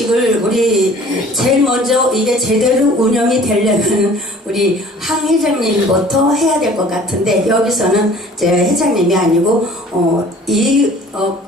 수여식을 우리 제일 먼저 이게 제대로 운영이 되려면 우리 황 회장님부터 해야 될 것 같은데 여기서는 제 회장님이 아니고 어, 이 어,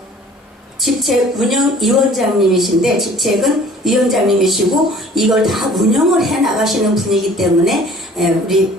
집책 운영 위원장님이신데 집책은 위원장님이시고 이걸 다 운영을 해 나가시는 분이기 때문에 에, 우리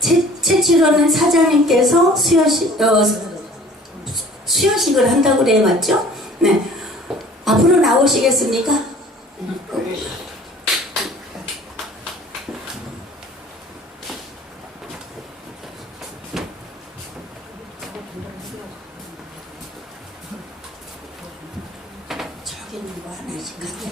최, 최치로는 사장님께서 수여식 어, 수여식을 한다고 그래야 맞죠? 네. 앞으로 나오시겠습니까?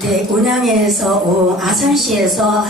네, 온양에서 어, 아산시에서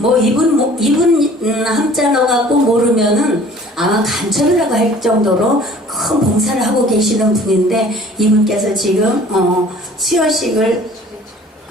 뭐 이분 뭐, 이분 음, 함자 넣어갖고 모르면은 아마 간첩이라고 할 정도로 큰 봉사를 하고 계시는 분인데 이분께서 지금 어, 수여식을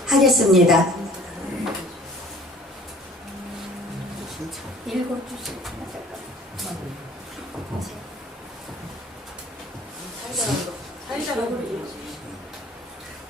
하겠습니다.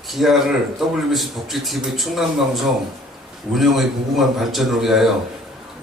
기아를 WBC 복지TV 충남방송 운영의 무궁한 발전을 위하여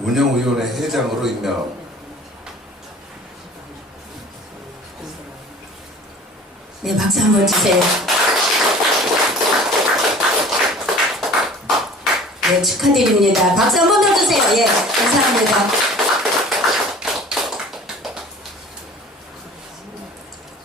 운영위원회 회장으로 임명합니다. 네, 박수 한번 주세요. 네, 축하드립니다. 박수 한번 더 주세요. 예, 감사합니다.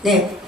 네,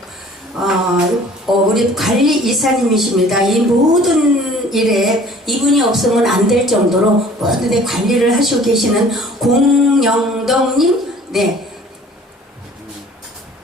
어, 어, 우리 관리 이사님이십니다. 이 모든 일에 이분이 없으면 안 될 정도로 모든 데 관리를 하시고 계시는 공영덕님, 네,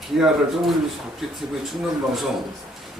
WBC 복지TV 충남방송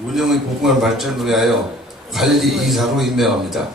운영의 무궁한 발전을 위하여 관리 이사로 임명합니다.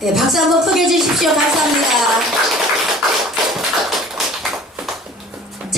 네, 박수 한번 크게 주십시오. 감사합니다.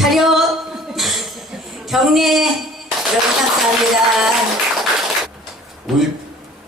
차렷, 경례, 여러분 감사합니다. 우리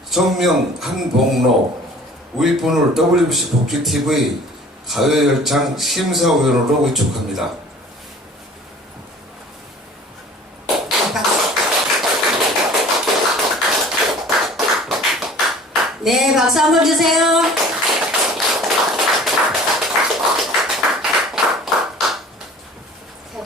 성명 한봉로 우리분을 WBC 복지TV 가요열창 심사위원으로 위촉합니다. 네, 박수 한번 주세요.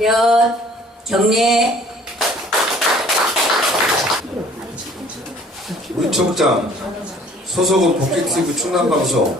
차렷, 경례, 위촉장 소속은 복지TV 충남방송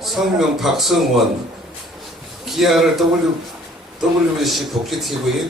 성명 박성원 기아를 W, WBC 복지TV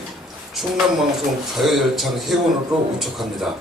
충남방송 가요열창 회원으로 위촉합니다.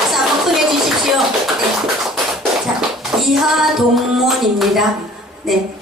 박수 한번 크게 주십시오. 네. 자, 이하 동문입니다. 네.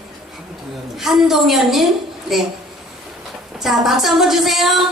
한동현님, 네. 자, 박수 한번 주세요.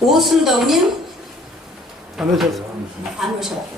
오순덕님, 안 오셨어. 안 오셨고.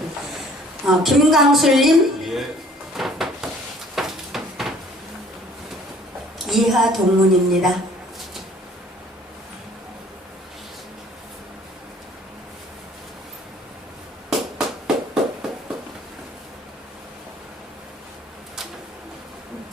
어, 김강술님, 이하 동문입니다.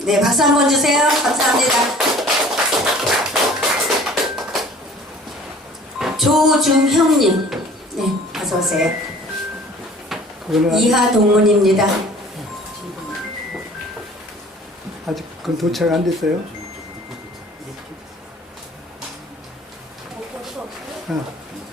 네, 박수 한번 주세요. 감사합니다. 조중형님, 네, 어서 오세요. 이하 동문입니다. 아직 그건 도착 안 됐어요.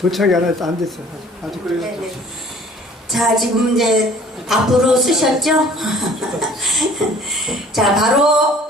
도착이 안, 했- 안 됐어요. 아직. 아직. 네네. 자, 지금 이제 앞으로 쓰셨죠? 자, 바로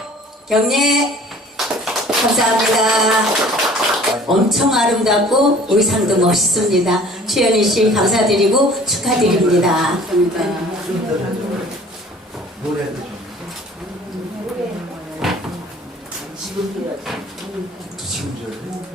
경례 감사합니다. 엄청 아름답고 의상도 멋있습니다. 최현희 씨 감사드리고 축하드립니다.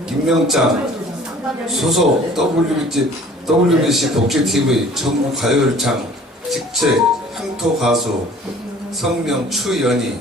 김명장 소속 WBC, WBC 복지TV 전국 가요열창 직책 향토 가수 성명 추연이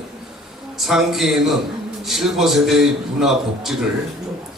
상기에는 실버 세대의 문화 복지를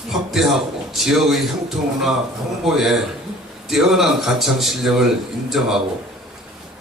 확대하고 지역의 향토 문화 홍보에 뛰어난 가창 실력을 인정하고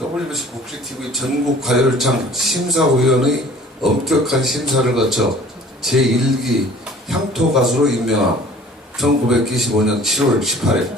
WBC 복지TV 전국 가요열창 심사위원의 엄격한 심사를 거쳐 제1기 향토 가수로 임명함 1925년 7월 18일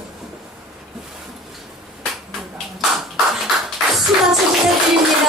수박수 부탁드립니다.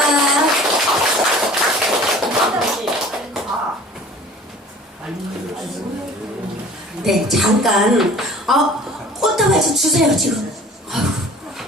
네, 잠깐. 아, 꽃다발 좀 주세요, 지금.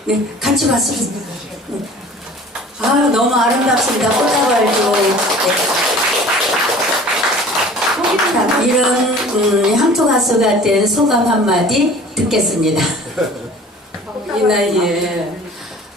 네, 같이 왔습니다. 네. 아유, 너무 아름답습니다. 꽃다발도. 네. 자, 이런 음, 향토 가수가 된 소감 한마디 듣겠습니다. 이 나이에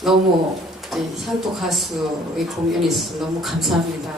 너무 이 향토 가수의 공연이 있어 너무 감사합니다.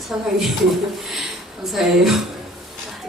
사장님 감사해요.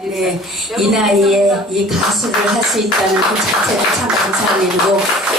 네, 이 나이에 이 가수를 할 수 있다는 그 자체도 참 감사한 일이고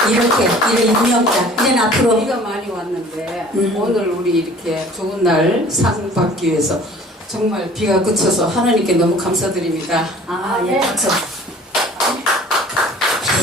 이렇게 이런 유명자 이제 앞으로 비가 많이 왔는데 음. 오늘 우리 이렇게 좋은 날 상 받기 위해서 정말 비가 그쳐서 하나님께 너무 감사드립니다. 아, 예, 박수.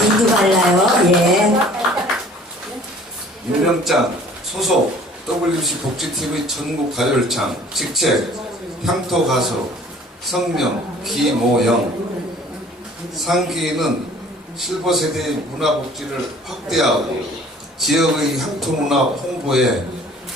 개인도 발라요. 예. 윤명장 소속 WBC 복지TV 전국 가요열창 직책 향토 가수 성명 김호영 상기는 실버 세대의 문화 복지를 확대하고 지역의 향토 문화 홍보에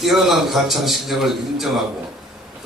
뛰어난 가창 실력을 인정하고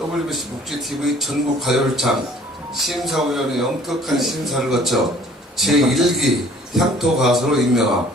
WBC 복지TV 전국 가요열창 심사위원회 엄격한 심사를 거쳐 제1기 향토 가수로 임명함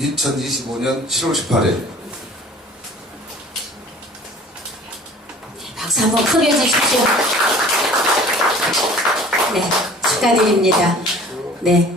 2025년 7월 18일 박수 한번 크게 해주십시오. 네, 축하드립니다. 네.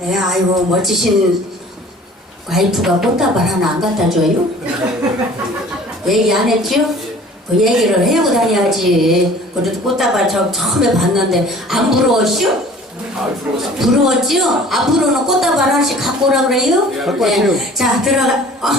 네, 아이고, 멋지신 와이프가 꽃다발 하나 안 갖다 줘요? 얘기 안 했죠? 그 얘기를 해고 다녀야지. 그래도 꽃다발 저 처음에 봤는데 안 부러웠슈? 부러웠죠? 앞으로는 꽃다발 하나씩 갖고 오라 그래요? 갖고 왔어요. 자, 들어가. 어,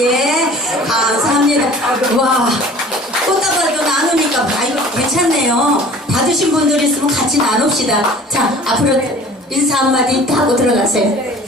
예. 감사합니다. 와. 꽃다발도 나누니까 아이고 괜찮네요. 받으신 분들 있으면 같이 나눕시다. 자, 앞으로 인사 한마디 하고 들어가세요.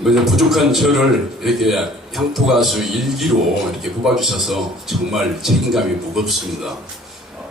먼저 부족한 저를 이렇게 향토 가수 일기로 이렇게 뽑아주셔서 정말 책임감이 무겁습니다.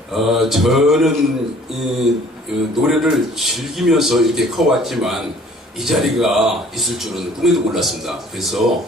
어, 저는 이, 그 노래를 즐기면서 이렇게 커왔지만 이 자리가 있을 줄은 꿈에도 몰랐습니다. 그래서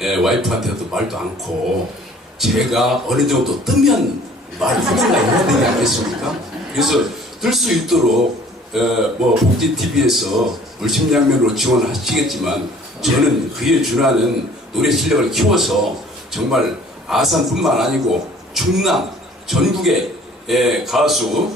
예, 와이프한테도 말도 않고 제가 어느 정도 뜨면 말을 하든가 해야 되지 않겠습니까? 그래서 뜰 수 있도록 어, 뭐 복지 TV에서 물심양면으로 지원하시겠지만 저는 그에 준하는 노래 실력을 키워서 정말 아산뿐만 아니고 충남 전국의 예, 가수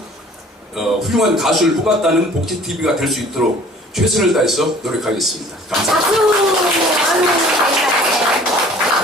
어, 훌륭한 가수를 뽑았다는 복지 TV가 될 수 있도록 최선을 다해서 노력하겠습니다. 감사합니다. 박수!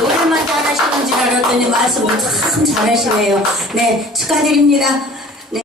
노래만 잘하시는 줄 알았더니 말씀을 참 잘하시네요. 네, 축하드립니다. 네,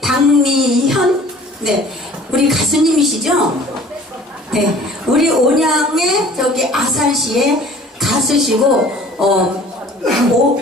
박미현. 네, 우리 가수님이시죠? 네, 우리 온양의 저기 아산시의 가수시고, 어, 오,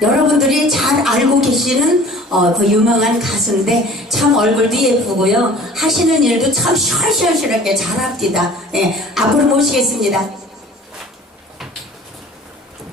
여러분들이 잘 알고 계시는 어, 그 유명한 가수인데 참 얼굴도 예쁘고요. 하시는 일도 참 시원시원시원하게 잘합니다. 예, 앞으로 모시겠습니다.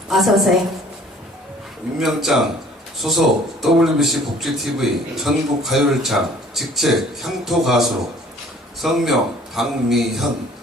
어서 오세요. 윤명장 소속 WBC 복지TV 전국 가요열창 직책 향토 가수 성명 박미현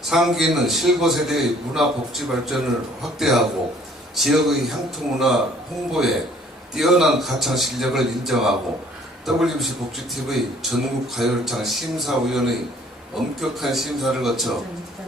상기는 실버 세대의 문화 복지 발전을 확대하고 지역의 향토 문화 홍보에 뛰어난 가창 실력을 인정하고 WBC 복지TV 전국 가요열창 심사위원회 엄격한 심사를 거쳐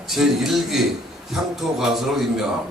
제1기 향토 가수로 임명함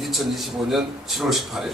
2025년 7월 18일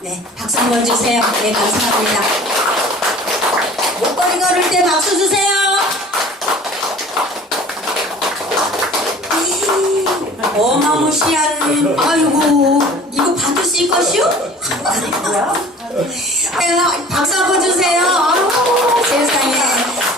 네, 박수 한번 주세요. 네, 감사합니다. 목걸이 걸을 때 박수 주세요. 어마무시한 아이고 이거 받으실 것이오? 뭐야? 박수 한번 주세요. 아유, 세상에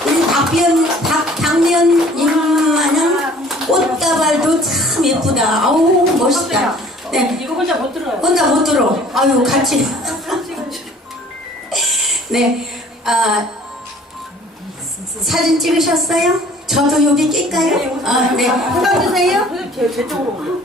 우리 박비연 박 박면님만은 꽃다발도 참 예쁘다. 아우 멋있다. 네. 이거 혼자 못 들어요. 혼자 못 들어. 아유 같이. 네. 아 사진 찍으셨어요? 저도 여기 낄까요? 아, 네. 후각 드세요? 제, 제 쪽으로.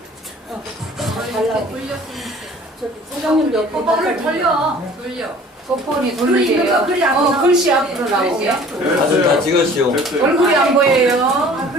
소장님도 옆에 폰을 돌려. 돌려. 폰이 돌리게요. 어, 글씨 앞으로 나오게. 사진 다 찍으시오. 얼굴이 안 보여요.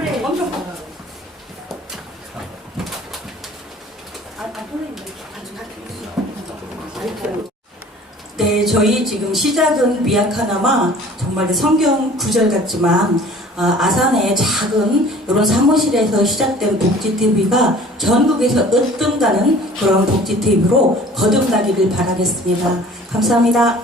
네, 저희 지금 시작은 미약하나마 정말 성경 구절 같지만 아, 아산의 작은 이런 사무실에서 시작된 복지 TV가 전국에서 으뜸가는 그런 복지 TV로 거듭나기를 바라겠습니다. 감사합니다.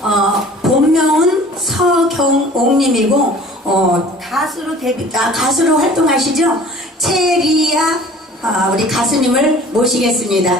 어, 본명은 서경옥님이고 어, 가수로 데뷔, 아, 가수로 활동하시죠? 체리아 아, 우리 가수님을 모시겠습니다.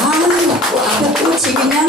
아유, 앞에 꽃이 그냥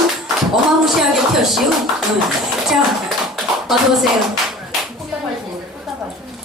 어마무시하게 폈시오. 응. 자, 어서 오세요.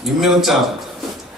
임명장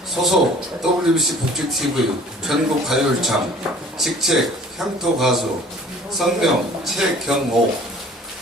소속 WBC 복지TV 전국 가요일창 직책 향토 가수 성명 최경옥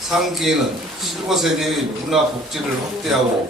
상기는 실버세대의 문화 복지를 확대하고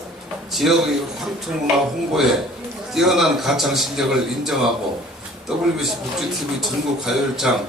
지역의 향토 문화 홍보에 뛰어난 가창 실력을 인정하고 WBC 복지TV 전국 가요일장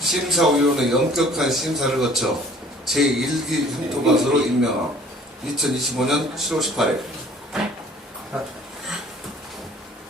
심사위원회 엄격한 심사를 거쳐 제1기 향토 가수로 임명함 2025년 7월 18일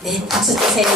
네, 박수 주세요.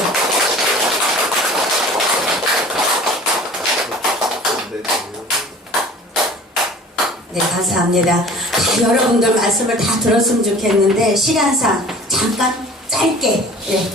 네, 감사합니다. 다 여러분들 말씀을 다 들었으면 좋겠는데 시간상 잠깐 짧게 네,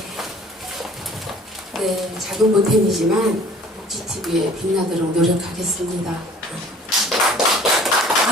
네, 작은 보탬이지만 복지TV에 빛나도록 노력하겠습니다.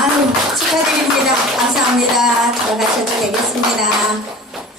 아유 축하드립니다. 감사합니다. 들어가셔도 되겠습니다.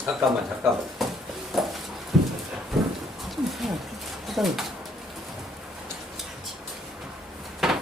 잠깐만, 잠깐만.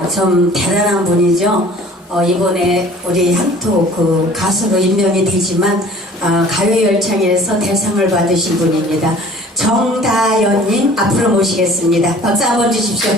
참 대단한 분이죠. 어, 이번에 우리 향토 그 가수로 임명이 되지만 아, 가요열창에서 대상을 받으신 분입니다. 정다연님 앞으로 모시겠습니다. 박수 한번 주십시오.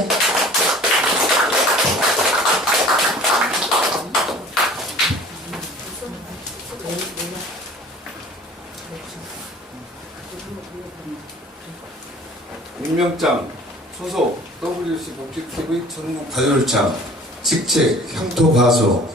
임명장 소속 WC 복지TV 전국 가요일장 직책 향토 가수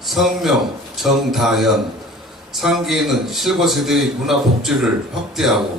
성명 정다연 상기에는 실버 세대의 문화 복지를 확대하고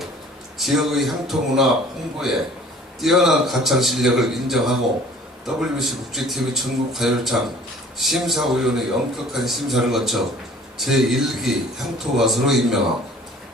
지역의 향토 문화 홍보에 뛰어난 가창 실력을 인정하고 WBC 복지TV 전국 가요일장 심사위원회 엄격한 심사를 거쳐 제1기 향토 가수로 임명함.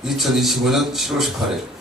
2025년 7월 18일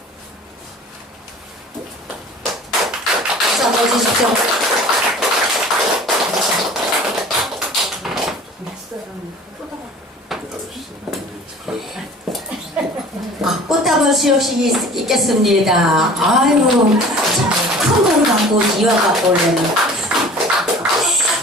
아, 꽃다발 수여식이 있- 있겠습니다. 아유, 큰 거를 갖고 이와 갖고 올래는.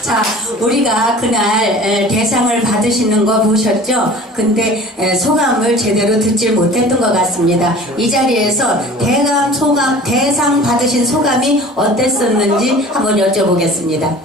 자, 우리가 그날 에, 대상을 받으시는 거 보셨죠? 근데 에, 소감을 제대로 듣질 못했던 것 같습니다. 이 자리에서 대감 소감, 대상 받으신 소감이 어땠었는지 한번 여쭤보겠습니다.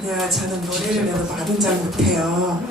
근데 저는 노래를 내도 말은 잘 못해요.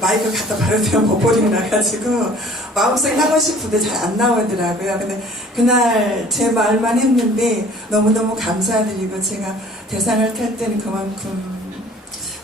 마이크 갖다 바르면 목소리가 나가지고 마음속에 하고 싶은데 잘 안 나오더라고요. 근데 그날 제 말만 했는데 너무너무 감사드리고 제가 대상을 탈 때는 그만큼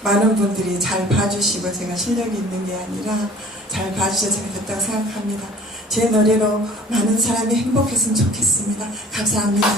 많은 분들이 잘 봐주시고 제가 실력이 있는 게 아니라 잘 봐주셔서 됐다고 생각합니다. 제 노래로 많은 사람이 행복했으면 좋겠습니다. 감사합니다.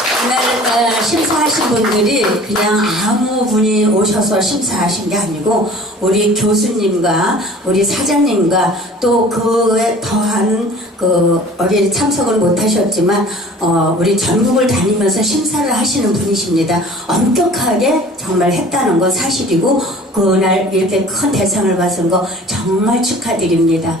그날 어, 심사하신 분들이 그냥 아무 분이 오셔서 심사하신 게 아니고 우리 교수님과 우리 사장님과 또 그에 더한 그 어디 참석을 못 하셨지만 어, 우리 전국을 다니면서 심사를 하시는 분이십니다. 엄격하게 정말 했다는 건 사실이고 그날 이렇게 큰 대상을 받은 거 정말 축하드립니다.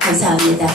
감사합니다.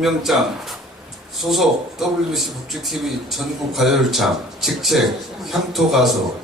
임명장 소속 WBC 복지TV 전국 가요일장 직책 향토 가수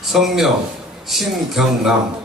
성명 신경남.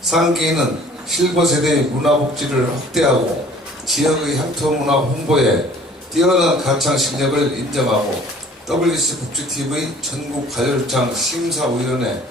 상기는 실버 세대의 문화복지를 확대하고 지역의 향토 문화 홍보에 뛰어난 가창 실력을 인정하고 WC 복지TV 전국 가요장 심사위원회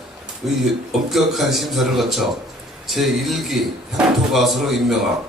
의 엄격한 심사를 거쳐 제1기 향토 가수로 임명함.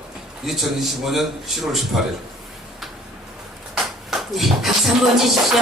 2025년 7월 18일 네, 박수 한번 주십시오.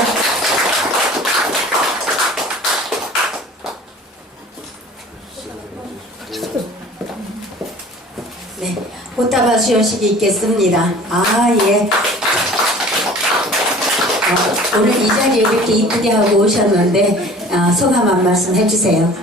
네, 꽃다발 수여식이 있겠습니다. 아, 예. 어, 오늘 이 자리에 이렇게 이쁘게 하고 오셨는데, 아, 소감 한 말씀 해주세요.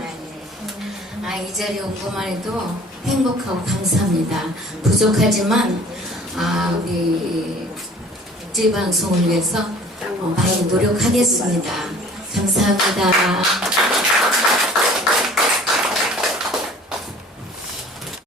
아, 이 자리에 온 것만 해도 행복하고 감사합니다. 부족하지만, 아, 우리 국제 방송을 위해서 어, 많이 노력하겠습니다. 감사합니다.